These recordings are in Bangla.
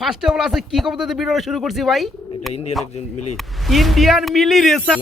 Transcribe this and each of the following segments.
ফার্স্ট অফ অল আছে কি কবুতর ভিডিওটা শুরু করছি ভাই? এটা ইন্ডিয়ান একজন মিলি। ইন্ডিয়ান মিলি রেসার।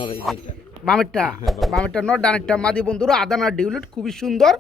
বামেরটা হ্যাঁ, বামেরটা। বামেরটা নট ডানেরটা মাদি বন্ধুরা আদানা ডিউলেট খুবই সুন্দর।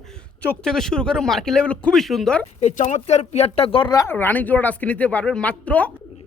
চোখ থেকে শুরু করে মার্কেট লেভেল খুবই সুন্দর। এই চমৎকার পিয়ারটা গড়রা রানিং জোড়া আজকে নিতে পারবেন মাত্র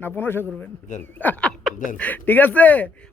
না পনেরোশো করবেন। ঠিক আছে?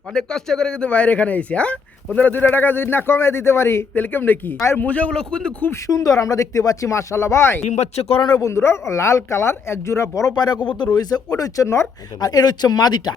অনেক কষ্ট করে কিন্তু বাইরে এখানে এসে হ্যাঁ? বন্ধুরা দুটো টাকা যদি না কমে দিতে পারি তাহলে কেমন কি? আর মোজাগুলো কিন্তু খুব সুন্দর আমরা দেখতে পাচ্ছি মার্শাল্লাহ ভাই। ডিম বাচ্চা করানো বন্ধুরা লাল কালার এক জোড়া বড় পায়রা কবুতর রয়েছে ওটা হচ্ছে নর আর এটা হচ্ছে মাদিটা।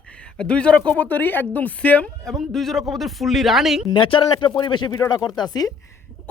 দুই জোড়া কবুতরই একদম সেম এবং দুই জোড়া কবুতর ফুললি রানিং ন্যাচারাল একটা পরিবেশে ভিডিওটা করতে আসি।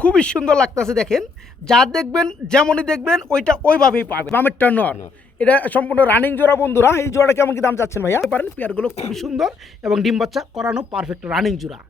খুবই সুন্দর লাগতেছে দেখেন। যা দেখবেন যেমনই দেখবেন ওইটা ওইভাবেই পাবে বামেরটা নর। এটা সম্পূর্ণ রানিং জোড়া বন্ধুরা এই জোড়াটা কেমন কি দাম চাচ্ছেন ভাইয়া? পারেন পেয়ারগুলো খুবই সুন্দর এবং ডিম বাচ্চা করানো পারফেক্ট রানিং জোড়া।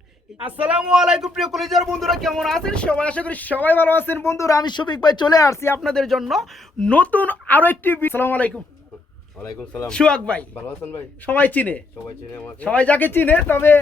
আসসালামু আলাইকুম প্রিয় কলেজের বন্ধুরা কেমন আছেন? সবাই আশা করি সবাই ভালো আছেন। বন্ধুরা আমি শফিক ভাই চলে আসছি আপনাদের জন্য নতুন আরও একটি আসসালামু আলাইকুম। সুহাগ ভাই। ভালো আছেন ভাই? সবাই চিনে? সবাই চিনে সবাই যাকে চিনে তবে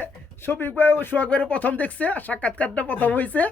শফিক ভাই ও সোহাগ ভাইয়ের প্রথম দেখছে সাক্ষাৎকারটা প্রথম হয়েছে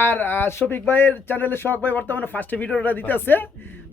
আর শফিক ভাইয়ের চ্যানেলে সোহাগ ভাই বর্তমানে ফার্স্ট ভিডিওটা দিতেছে।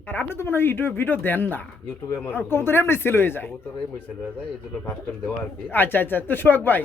আর আপনি তো মনে হয় ইউটিউবে ভিডিও দেন না। ইউটিউবে আমার কবুতর এমনি সেল হয়ে যায়। কবুতর এমনি সেল হয়ে যায় এই জন্য ফার্স্ট টাইম দেওয়া আর কি। আচ্ছা আচ্ছা তো সোহাগ ভাই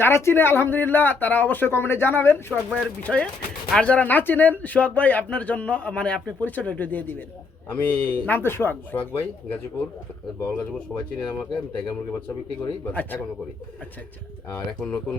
যারা চিনে আলহামদুলিল্লাহ তারা অবশ্যই কমেন্টে জানাবেন সোহাগ ভাইয়ের বিষয়ে। আর যারা না চিনেন সোহাগ ভাই আপনার জন্য মানে আপনি পরিচয়টা একটু দিয়ে দিবেন। আমি নাম তো সোহাগ সোহাগ ভাই গাজীপুর বল গাজীপুর সবাই চিনেন আমাকে। আমি টাইগার মুরগি বাচ্চা বিক্রি করি আচ্ছা। এখনও করি। আচ্ছা আচ্ছা। আর এখন নতুন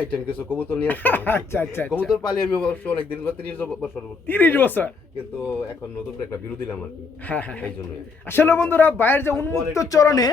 আইটেম কিছু কবুতর নিয়ে আচ্ছা আচ্ছা আচ্ছা। কবুতর পালি আমি অবশ্য অনেকদিন বা তিরিশ বছর তিরিশ বছর? কিন্তু এখন নতুন একটা বিরু দিলাম আর কি। হ্যাঁ হ্যাঁ এই জন্যই আসলে বন্ধুরা বাইরের যে উন্মুক্ত চরণে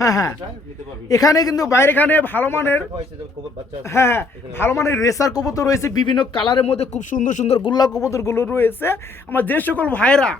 হ্যাঁ হ্যাঁ। এখানে কিন্তু বাইরে এখানে ভালো মানের। হ্যাঁ হ্যাঁ। ভালো মানের রেসার কবুতর রয়েছে বিভিন্ন কালারের মধ্যে খুব সুন্দর সুন্দর গুল্লা কবুতরগুলো রয়েছে। আমার যে সকল ভাইরা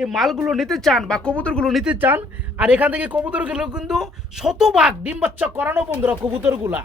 এই মালগুলো নিতে চান বা কবুতরগুলো নিতে চান আর এখান থেকে কবুতরগুলো কিন্তু শতভাগ ডিম বাচ্চা করানো বন্ধুরা কবুতরগুলা।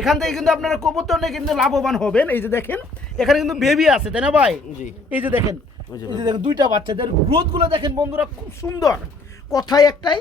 এখান থেকে কিন্তু আপনারা কবুতর নিয়ে কিন্তু লাভবান হবেন। এই যে দেখেন এখানে কিন্তু বেবি আছে তাই না ভাই? এই যে দেখেন এই যে দেখেন দুইটা বাচ্চাদের গ্রোথগুলো দেখেন বন্ধুরা খুব সুন্দর। কথাই একটাই।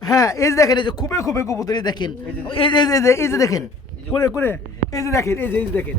হ্যাঁ এই যে দেখেন এই যে খুবই খুবই কবুতর দেখেন। এই যে এই যে- এই যে- দেখেন। করে করে। এই যে দেখেন এই যে এই যে দেখেন।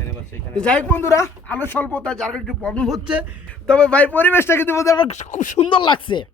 যাই হোক বন্ধুরা আলো স্বল্পতা যার একটু প্রবলেম হচ্ছে। তবে ভাই পরিবেশটা কিন্তু আমার খুব সুন্দর লাগছে।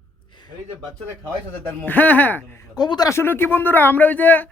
হ্যাঁ হ্যাঁ। কবুতর আসলে কি বন্ধুরা আমরা ওই যে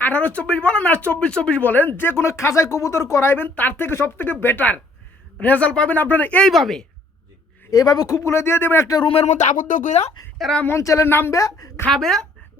আঠারো চব্বিশ বলেন আর চব্বিশ চব্বিশ বলেন যে কোনো খাঁচায় কবুতর করাইবেন তার থেকে সব থেকে বেটার রেজাল্ট পাবেন আপনারা এইভাবে। এইভাবে খুব খুবগুলো দিয়ে দেবে একটা রুমের মধ্যে আবদ্ধ করে এরা মন চালে নামবে, খাবে,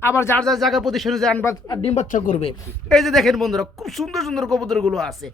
আবার যার যার জায়গায় প্রতিষ্ঠানে ডিম বাচ্চা করবে। এই যে দেখেন বন্ধুরা, খুব সুন্দর সুন্দর কবুতরগুলো আছে।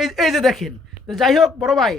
এই এই যে দেখেন, যাই হোক, বড় ভাই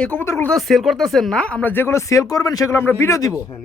এই কবুতরগুলো তো সেল করতেছেন না আমরা যেগুলো সেল করবেন সেগুলো আমরা ভিডিও দিব। হ্যাঁ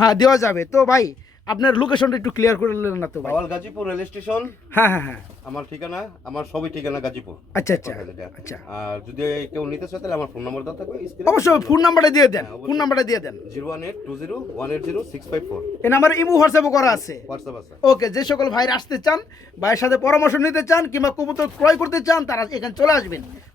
হ্যাঁ দেওয়া যাবে। তো ভাই আপনার লোকেশনটা একটু ক্লিয়ার করে নিলেন না তো ভাই। Gazipur rail station. হ্যাঁ হ্যাঁ হ্যাঁ। আমার ঠিকানা আমার সবই ঠিকানা গাজীপুর। আচ্ছা আচ্ছা আচ্ছা। আর যদি কেউ নিতে চায় তাহলে আমার ফোন নাম্বার দেওয়া থাকবে অবশ্যই ফোন নাম্বারটা দিয়ে দেন হ্যাঁ, ফোন নাম্বারটা দিয়ে দেন। Zero one eight two zero one eight zero six five four. এই নাম্বারে ইমো হোয়াটসঅ্যাপও করা আছে। হোয়াটসঅ্যাপ আছে। ওকে যে সকল ভাইরা আসতে চান ভাইয়ের সাথে পরামর্শ নিতে চান কিংবা কবুতর ক্রয় করতে চান তারা এখানে চলে আসবেন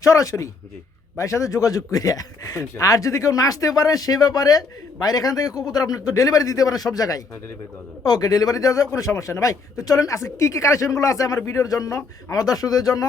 সরাসরি। জি। ভাইয়ের সাথে যোগাযোগ করে ইনশাআল্লাহ। আর যদি কেউ না আসতে পারেন সে ব্যাপারে বাইরে এখান থেকে কবুতর আপনি তো ডেলিভারি দিতে পারেন সব জায়গায়। হ্যাঁ ওকে ডেলিভারি দেওয়া যাবে কোনো সমস্যা নেই। ভাই তো চলেন আজকে কী কী কালেকশনগুলো আছে আমার ভিডিওর জন্য আমার দর্শকদের জন্য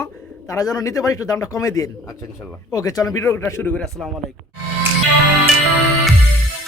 তারা যেন নিতে পারি একটু দামটা কমে দিন। আচ্ছা ইনশাল্লাহ। ওকে চলেন ভিডিওটা শুরু করি আসসালামু আলাইকুম।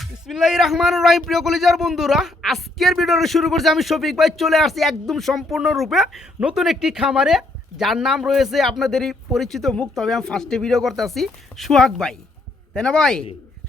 বিসমিল্লাহ রহমান রাহিম প্রিয় কলিজার বন্ধুরা আজকের ভিডিওটা শুরু করছি আমি শফিক ভাই চলে আসছি একদম সম্পূর্ণরূপে নতুন একটি খামারে। যার নাম রয়েছে আপনাদেরই পরিচিত মুখ তবে আমি ফার্স্টে ভিডিও করতে আসি সুহাগ ভাই। তাই না ভাই।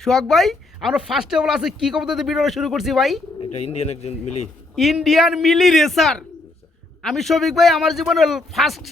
সুহাগ ভাই আমরা ফার্স্টে বলে আছে কী কবতে ভিডিওটা শুরু করছি ভাই? এটা ইন্ডিয়ান একজন মিলি। ইন্ডিয়ান মিলি রেসার আমি শফিক ভাই আমার জীবনে ফার্স্ট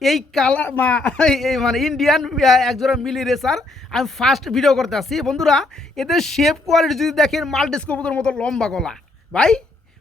এই কালা মা- এই মানে ইন্ডিয়ান একজোড়া মিলি রেসার আমি ফার্স্ট ভিডিও করতে আসছি বন্ধুরা এদের শেপ কোয়ালিটি যদি দেখেন মাল্টিস কবুতর মতো লম্বা গলা। ভাই?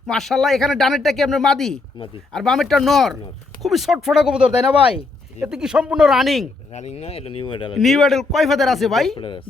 মার্শাল্লাহ এখানে ডানেরটা কি আপনার মাদি? আর বামেরটা নর। খুবই শর্ট ফটা কবুতর তাই না ভাই? এতে কি সম্পূর্ণ রানিং রানিং না এটা নিউ অ্যাডেল কয় ফেদার আছে ভাই?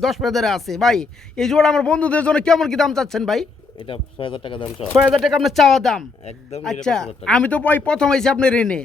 দশ ফেদার আছে। ভাই এই জোড়া আমার বন্ধুদের জন্য কেমন কি দাম চাচ্ছেন ভাই? এটা ছয় হাজার টাকা দাম চাও ছয় হাজার টাকা আপনার চাওয়া দাম। একদম আচ্ছা। আমি তো ওই প্রথম হয়েছি আপনার ঋণে।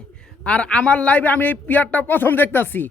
আর আমার লাইভে আমি এই পিয়ারটা প্রথম দেখতাছি।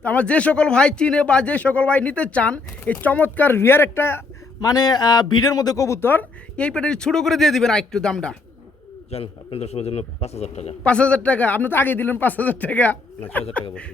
তো আমার যে সকল ভাই চিনে বা যে সকল ভাই নিতে চান এই চমৎকার রিয়ার একটা মানে ভিড়ের মধ্যে কবুতর এই পেটে ছোটো করে দিয়ে দিবেন একটু দামটা। পাঁচ হাজার টাকা। আপনি তো আগে দিলেন পাঁচ হাজার টাকা।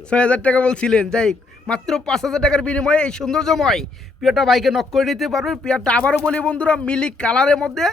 ছয় হাজার টাকা বলছিলেন যাই মাত্র পাঁচ হাজার টাকার বিনিময়ে এই সৌন্দর্যময় পিয়ারটা বাইকে নক করে নিতে পারবেন। পিয়ারটা আবারও বলি বন্ধুরা মিলি কালারের মধ্যে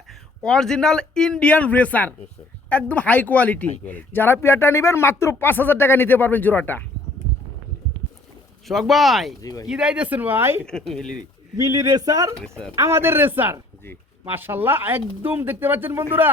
অরিজিনাল ইন্ডিয়ান রেসার একদম হাই কোয়ালিটি যারা পেয়ারটা নেবেন মাত্র পাঁচ হাজার টাকা নিতে পারবেন জোড়াটা। শখ ভাই কি দেয় দিয়েছেন ভাই মিলি রেসার আমাদের রেসার। মাশাল্লাহ একদম দেখতে পাচ্ছেন বন্ধুরা।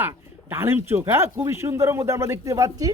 ডালিম চোখ হ্যাঁ? খুবই সুন্দরের মধ্যে আমরা দেখতে পাচ্ছি।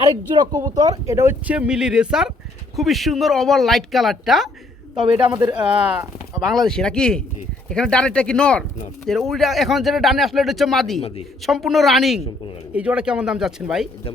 আরেক জোড়া কবুতর এটা হচ্ছে মিলি রেসার। খুবই সুন্দর ওভার লাইট কালারটা। তবে এটা আমাদের বাংলাদেশি নাকি? এখানে ডানেরটা কি নর। যেটা ওইটা এখন যেটা ডানে আসলে এটা হচ্ছে মাদি। সম্পূর্ণ রানিং। এই জোড়া কেমন দাম যাচ্ছেন ভাই? দাম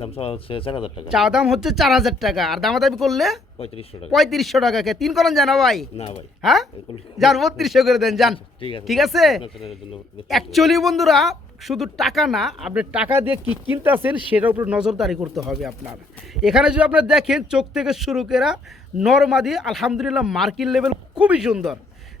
দাম হচ্ছে চার হাজার টাকা। চা দাম হচ্ছে চার হাজার টাকা। আর দামাদামি করলে? পঁয়ত্রিশশো টাকা। টাকাকে তিন করেন জানা ভাই? না ভাই। হ্যাঁ? যান বত্রিশশো করে দেন যান। ঠিক আছে। ঠিক আছে? অ্যাকচুয়ালি বন্ধুরা শুধু টাকা না আপনি টাকা দিয়ে কি কিনতে আসেন সেটার উপর নজরদারি করতে হবে আপনার। এখানে যদি আপনারা দেখেন চোখ থেকে শুরু করে নরমাদি আলহামদুলিল্লাহ মার্কিন লেভেল খুবই সুন্দর।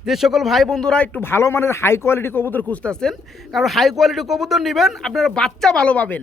যে সকল ভাই বন্ধুরা একটু ভালো মানের হাই কোয়ালিটি কবুতর খুঁজতেছেন কারণ হাই কোয়ালিটি কবুতর নেবেন আপনারা বাচ্চা ভালো পাবেন।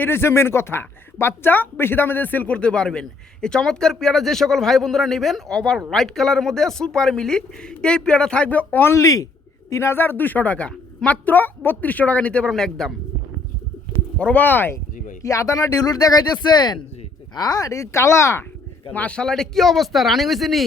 এই রয়েছে মেন কথা। বাচ্চা বেশি দামে দিয়ে সেল করতে পারবেন। এই চমৎকার পেয়ারা যে সকল ভাই বন্ধুরা নেবেন ওভার হোয়াইট কালারের মধ্যে সুপার মিলি এই পেয়ারা থাকবে অনলি তিন হাজার দুশো টাকা। মাত্র বত্রিশশো টাকা নিতে পারবেন একদম। বড় ভাই কি আদানা ডিউলুট দেখাইতেছেন? হ্যাঁ কালা। মার্শাল এটা কি অবস্থা? রানিং হয়েছে নি?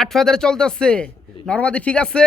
আট হাজার আট ফাদারে চলতেছে। নর্মাদি ঠিক আছে?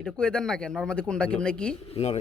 এটা কয়ে দেন না কেন? নর্মাদি কোনটা কেমনে কি? নর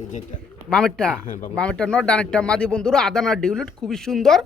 বামেরটা। হ্যাঁ, বামেরটা। বামেরটা নট ডানেরটা মাদি বন্ধুরা। আদানা ডিউলেট খুবই সুন্দর।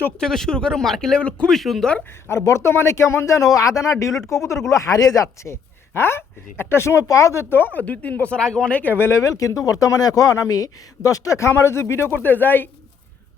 চোখ থেকে শুরু করে মার্কেট লেভেল খুবই সুন্দর। আর বর্তমানে কেমন যেন আদানা ডিউলেট কবুতরগুলো হারিয়ে যাচ্ছে। হ্যাঁ? একটা সময় পাওয়া যেত দুই তিন বছর আগে অনেক অ্যাভেলেবেল কিন্তু বর্তমানে এখন আমি দশটা খামারে যদি ভিডিও করতে যাই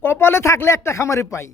কপালে থাকলে একটা খামারে পাই।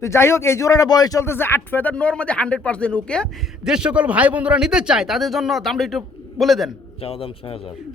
তো যাই হোক এই জোড়াটা বয়স চলতেছে আট feather normally hundred percent okay যে সকল ভাই বন্ধুরা নিতে চায় তাদের জন্য দামটা একটু বলে দেন।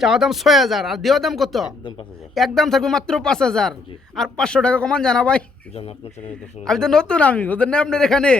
চাওয়া দাম ছয় হাজার। আর দেওয়া দাম কত? একদম থাকবে মাত্র পাঁচ হাজার। আর পাঁচশো টাকা কমান জানা ভাই। আমি তো নতুন আমি ওদের না আপনার এখানে।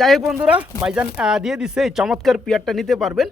যাই হোক বন্ধুরা ভাইজান দিয়ে দিচ্ছে চমৎকার পেয়ারটা নিতে পারবেন।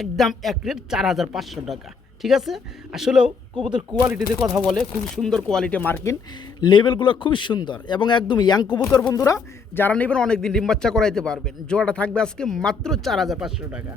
একদম এক রেট চার হাজার পাঁচশো টাকা। ঠিক আছে? আসলেও কবুতর কোয়ালিটিতে কথা বলে খুব সুন্দর কোয়ালিটি মার্কিন। লেভেলগুলো খুবই সুন্দর এবং একদম ইয়াং কবুতর বন্ধুরা, যারা নেবেন অনেক দিন ডিম বাচ্চা করাইতে পারবেন। জোড়াটা থাকবে আজকে মাত্র চার হাজার পাঁচশো টাকা।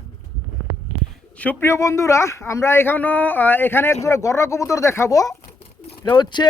সুপ্রিয় বন্ধুরা, আমরা এখানেও এখানে এক জোড়া গররা কবুতর দেখাবো। এটা হচ্ছে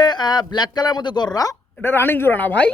ব্ল্যাক কালার মধ্যে গররা। এটা রানিং জোড়া না ভাই?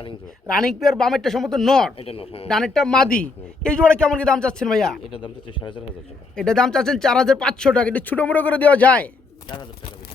রানিং পেয়ার বামেরটা সম্ভবত নট। হ্যাঁ। ডানেরটা মাদি। এই জোড়া কেমন কি দাম চাচ্ছেন ভাইয়া? এটা দাম চাচ্ছে সাড়ে চার হাজার এটা দাম চাচ্ছেন চার হাজার পাঁচশো টাকা। এটা ছোটো মোটো করে দেওয়া যায়।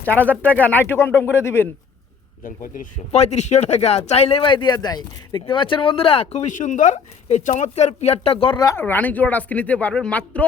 চার হাজার টাকা চার নাইটু কম টম করে দিবেন। পঁয়ত্রিশশো। টাকা। চাইলেই ভাই দেওয়া যায়। দেখতে পাচ্ছেন বন্ধুরা খুবই সুন্দর। এই চমৎকার পিয়ারটা গররা রানিং জোড়া আজকে নিতে পারবেন। মাত্র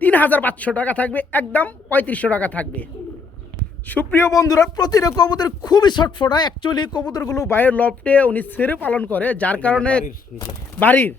তিন হাজার পাঁচশো টাকা থাকবে। একদম পঁয়ত্রিশশো টাকা থাকবে। সুপ্রিয় বন্ধুরা প্রতিটা কবুতর খুবই ছটফটা। অ্যাকচুয়ালি কবুতরগুলো বাইরের লফটে উনি ছেড়ে পালন করে যার কারণে বাড়ির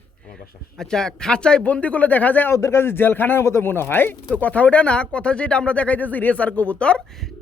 আচ্ছা খাঁচায় বন্দি করলে দেখা যায় ওদের কাছে জেলখানার মতো মনে হয়। তো কথা ওটা না কথা যেটা আমরা দেখাইতেছি রেসার কবুতর।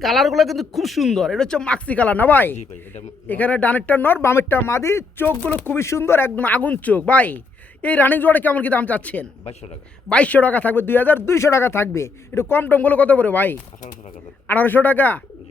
কালারগুলো কিন্তু খুব সুন্দর এটা হচ্ছে মাক্সি কালার না ভাই? এখানে ডানেরটা নর বামেরটা মাদি চোখগুলো খুবই সুন্দর একদম আগুন চোখ ভাই। এই রানিং জোড়া কেমন কি দাম চাচ্ছেন? বাইশশো টাকা। বাইশশো টাকা থাকবে দুই হাজার দুইশো টাকা থাকবে। একটু কম টম টমগুলো কত করে ভাই? আঠারোশো টাকা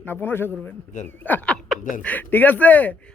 না পনেরোশো করবেন। ঠিক আছে?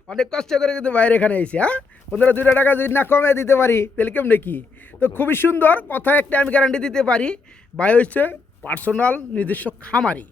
অনেক কষ্ট করে কিন্তু বাইরে এখানে এসে হ্যাঁ? ওদের দুইটা টাকা যদি না কমে দিতে পারি তাহলে কেমনে কি? তো খুবই সুন্দর কথা একটা আমি গ্যারান্টি দিতে পারি ভাই হচ্ছে পার্সোনাল নিজস্ব খামারি।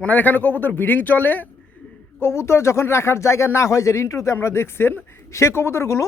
ওনার এখানে কবুতর ব্রিডিং চলে। কবুতর যখন রাখার জায়গা না হয় যে ইন্ট্রুতে আমরা দেখছেন সে কবুতরগুলো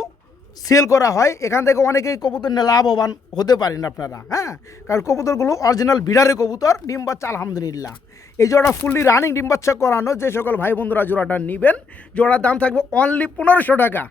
সেল করা হয় এখান থেকে অনেকেই কবুতর নিয়ে লাভবান হতে পারেন আপনারা হ্যাঁ? কারণ কবুতরগুলো অরিজিনাল বিডারের কবুতর ডিম বাচ্চা আলহামদুলিল্লাহ। এই জোড়া ফুললি রানিং ডিম বাচ্চা করানো যে সকল ভাই বন্ধুরা জোড়াটা নেবেন জোড়ার দাম থাকবে অনলি পনেরোশো টাকা।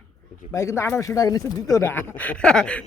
ভাই কিন্তু আঠারোশো টাকা নিচে দিত না।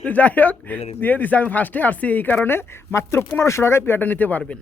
তো যাই হোক দিয়ে দিছি আমি ফার্স্টে আসছি এই কারণে মাত্র পনেরোশো টাকায় পেয়ারটা নিতে পারবেন।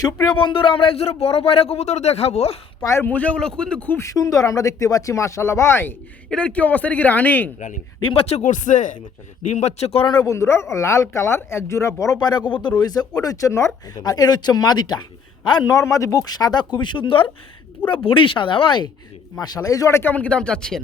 সুপ্রিয় বন্ধুরা আমরা একজোড়া বড় পায়রা কবুতর দেখাবো। পায়ের মোজাগুলো কিন্তু খুব সুন্দর আমরা দেখতে পাচ্ছি মার্শাল্লাহ ভাই। এটার কি অবস্থা কি রানিং ডিম বাচ্চা করছে। ডিম বাচ্চা করছে। ডিম বাচ্চা করানো বন্ধুরা লাল কালার একজোড়া বড় পায়রা কবুতর রয়েছে ওটা হচ্ছে নর আর এটা হচ্ছে মাদিটা। হ্যাঁ নর মাদি বুক সাদা খুবই সুন্দর পুরো বড়ি সাদা ভাই। মার্শাল্লাহ এই জোড়া কেমন কি দাম চাচ্ছেন?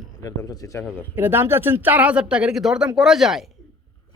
এটা দাম চাচ্ছেন চার হাজার টাকা এটা কি দরদাম করা যায়?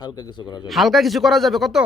হালকা কিছু করা যাবে। হালকা কিছু করা যাবে কত?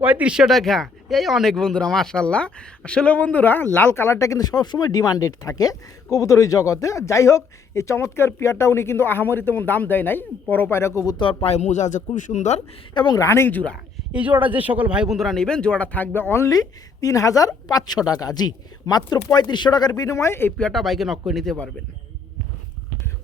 পঁয়ত্রিশশো। টাকা। এই অনেক বন্ধুরা মাশাল্লাহ আসলে বন্ধুরা লাল কালারটা কিন্তু সবসময় ডিমান্ডেড থাকে কবুতর ওই জগতে। যাই হোক এই চমৎকার পেয়ারটা উনি কিন্তু আহামরি তেমন দাম দেয় নাই। বড় পায়রা কবুতর পায়ে মোজা আছে খুব সুন্দর। এবং রানিং জুড়া। এই জোড়াটা যে সকল ভাই বন্ধুরা নেবেন জোড়াটা থাকবে অনলি তিন হাজার পাঁচশো টাকা। জি মাত্র পঁয়ত্রিশশো টাকার বিনিময়ে এই পেয়ারটা বাইকে নক করে নিতে পারবেন।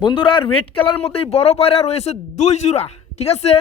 বন্ধুরা রেড কালারের মধ্যে এই বড় পায়রা রয়েছে দুই জোড়া। ঠিক আছে?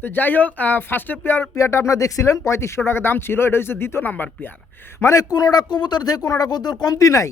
তো যাই হোক ফার্স্টে পেয়ার পেয়ারটা আপনারা দেখছিলেন পঁয়ত্রিশশো টাকা দাম ছিল এটা হচ্ছে দ্বিতীয় নাম্বার পেয়ার। মানে কোনোটা কবুতর থেকে কোনোটা কবুতর কমতি নাই।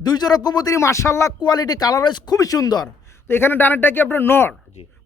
দুই জোড়া কবুতরই মার্শাল্লাহ কোয়ালিটি কালার ওয়াইজ খুবই সুন্দর। তো এখানে ডানেরটা কি আপনার নর?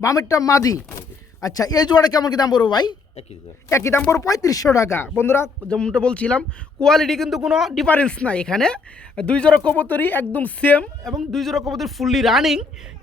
বামেরটা মাদি। আচ্ছা এই জোড়াটা কেমন কি দাম পড়ব ভাই? একই দাম। পড়ো পঁয়ত্রিশশো টাকা। বন্ধুরা, যেমনটা বলছিলাম কোয়ালিটি কিন্তু কোনো ডিফারেন্স নাই এখানে। দুই জোড়া কবুতরই একদম সেম এবং দুই জোড়া কবুতর ফুললি রানিং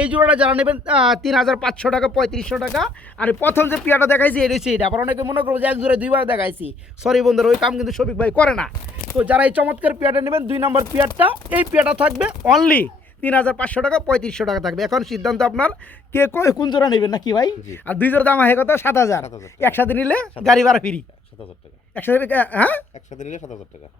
এই জোড়াটা যারা নেবেন তিন হাজার পাঁচশো টাকা, পঁয়ত্রিশশো টাকা। আর প্রথম যে পিয়াটা দেখাইছি, এটা এটা। আবার অনেকে মনে করব যে এক জোড়ায় দুইবার দেখাইছি। সরি বন্ধুরা, ওই কাম কিন্তু শফিক ভাই করে না। তো যারা এই চমৎকার পিয়াটা নেবেন, দুই নম্বর পিয়ারটা, এই পিয়াটা থাকবে অনলি তিন হাজার পাঁচশো টাকা পঁয়ত্রিশশো টাকা থাকবে। এখন সিদ্ধান্ত আপনার কে কয় কোন জোড়া নেবেন নাকি ভাই? আর দুই জোড়া দাম হয় কত সাত হাজার। 7,000 একসাথে নিলে গাড়ি ভাড়া ফ্রি। সাত হাজার টাকা। একসাথে হ্যাঁ? একসাথে নিলে সাত হাজার টাকা।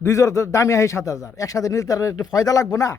দুই জোড়া দামি হয় সাত হাজার। একসাথে নিলে তার একটু ফয়দা লাগবো না?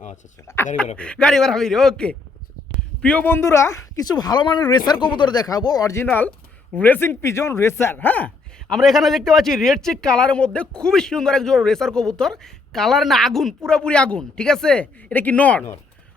আচ্ছা আচ্ছা। গাড়ি ভাড়া গাড়ি ভাড়া ফ্রি ওকে প্রিয় বন্ধুরা কিছু ভালো মানের রেসার কবুতর দেখাবো অরিজিনাল রেসিং পিজন রেসার হ্যাঁ? আমরা এখানে দেখতে পাচ্ছি রেড চেক কালারের মধ্যে খুবই সুন্দর একজন রেসার কবুতর কালার না আগুন পুরোপুরি আগুন ঠিক আছে? এটা কি নর।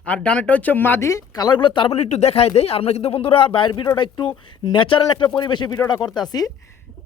আর ডানেরটা হচ্ছে মাদি কালারগুলো তারপরে একটু দেখাই দেয় আমরা কিন্তু বন্ধুরা বাইরের ভিডিওটা একটু ন্যাচারাল একটা পরিবেশে ভিডিওটা করতে আসি।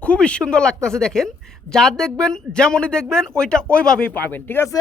খুবই সুন্দর লাগতেছে দেখেন। যা দেখবেন যেমনই দেখবেন ওইটা ওইভাবেই পাবেন ঠিক আছে?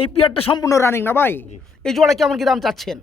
এই পিয়ারটা সম্পূর্ণ রানিং না ভাই? এই জোড়া কেমন কি দাম চাচ্ছেন?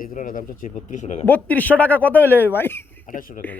এই জোড়াটার দাম হচ্ছে বত্রিশশো টাকা। বত্রিশশো টাকা কত হলে ভাই? আঠাশশো টাকা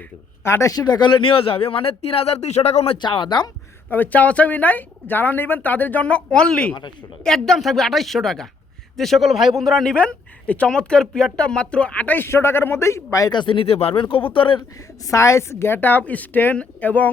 আঠাশশো টাকা হলে নিয়ে যাবে মানে তিন হাজার দুইশো টাকা ওনার চাওয়া দাম। তবে চাওয়া চাবি নাই যারা নেবেন তাদের জন্য অনলি একদম থাকবে আঠাইশশো টাকা। যে সকল ভাই বন্ধুরা নেবেন এই চমৎকার পিয়ারটা মাত্র আঠাইশশো টাকার মধ্যেই বাইরের কাছে নিতে পারবেন। কবুতরের সাইজ গেট আপ স্ট্যান্ড এবং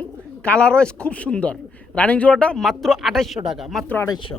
কালার ওয়াইজ খুব সুন্দর। রানিং জোড়াটা মাত্র আঠাইশশো টাকা মাত্র আঠাইশশো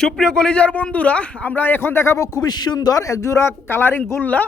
সুপ্রিয় কলিজার বন্ধুরা আমরা এখন দেখাবো খুবই সুন্দর এক জোড়া কালারিং গুল্লা।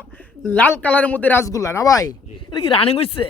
লাল কালারের মধ্যে রাসগুল্লা না ভাই? এটা কি রানিং হইছে?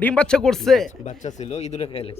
ডিম বাচ্চা করছে। বাচ্চা ছিল ইঁদুরে খাইলে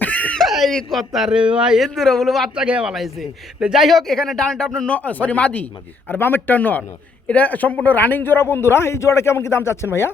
এই কথা রে ভাই এন্দুরে বলে বাচ্চা খেয়ে বালাইছে তো যাই হোক এখানে ডানটা আপনার সরি মাদি। আর বামেরটা নর। নর। এটা সম্পূর্ণ রানিং জোড়া বন্ধুরা এই জোড়াটা কেমন কি দাম চাচ্ছেন ভাইয়া?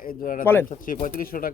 বলেন।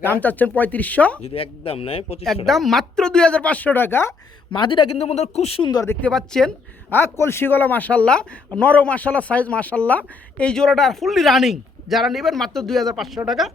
দাম চাচ্ছেন পঁয়ত্রিশশো। একদম একদম মাত্র দুই হাজার পাঁচশো টাকা। মাদিটা কিন্তু আমাদের খুব সুন্দর দেখতে পাচ্ছেন? হ্যাঁ কলসিগলা মাসাল্লাহ নরম মাসাল্লাহ সাইজ মাসাল্লাহ এই জোড়াটা ফুললি রানিং যারা নেবেন মাত্র দুই হাজার পাঁচশো টাকা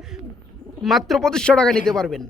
মাত্র পঁচিশশো টাকা নিতে পারবেন।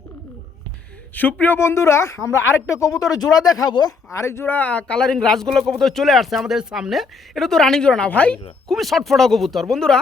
সুপ্রিয় বন্ধুরা আমরা আরেকটা কবুতরের জোড়া দেখাবো। আরেক জোড়া কালারিং রাসগোল্লা কবুতর চলে আসছে আমাদের সামনে। এটা তো রানিং জোড়া না ভাই? খুবই শর্টফটা কবুতর। বন্ধুরা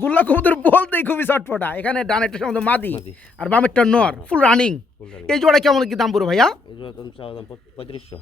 গুল্লা কবুতর বলতেই খুবই শর্টফটা। এখানে ডানেরটা সম্বন্ধে মাদি মাদি। আর বামেরটা নর ফুল রানিং এই জোড়া কেমন কি দাম পড়বে ভাইয়া?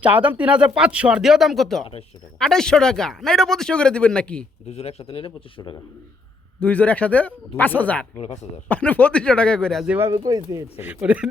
চা দাম তিন হাজার পাঁচশো। আর দেওয়া দাম কত? আঠাইশশো টাকা। না এটা পঁচিশশো করে দিবেন নাকি? দুই জোড়া একসাথে নিলে পঁচিশশো টাকা। দুই জোর একসাথে পাঁচ হাজার। মানে মানে পঁচিশশো টাকা করে যেভাবে কইছে।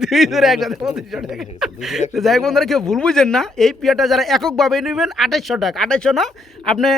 দুই জোরে একসাথে পঁচিশশো টাকা। যাই বন্ধুরা কেউ ভুল বুঝেন না এই পিয়াটা যারা এককভাবে নেবেন আঠাইশশো টাকা। আঠাইশশো না আপনি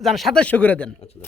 জান সাতাইশশো করে দেন। আচ্ছা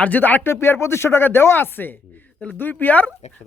আর যেহেতু আরেকটা পিয়ার পঁচিশশো টাকা দেওয়া আছে তাহলে দুই পিয়ার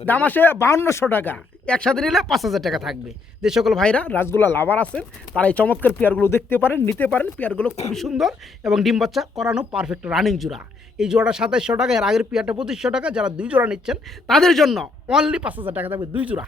দাম আসে বাউন্নশো টাকা। একসাথে নিলে পাঁচ হাজার টাকা থাকবে। যে সকল ভাইরা রাজগুলা লাভার আছেন, তারা এই চমৎকার পেয়ারগুলো দেখতে পারেন, নিতে পারেন। পেয়ারগুলো খুবই সুন্দর এবং ডিম বাচ্চা করানো পারফেক্ট রানিং জোড়া। এই জোড়াটা সাতাইশশো টাকা, এর আগের পেয়ারটা পঁচিশশো টাকা। যারা দুই জোড়া নিচ্ছেন, তাদের জন্য অনলি পাঁচ হাজার টাকা থাকবে দুই জোড়া।